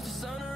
shadow turns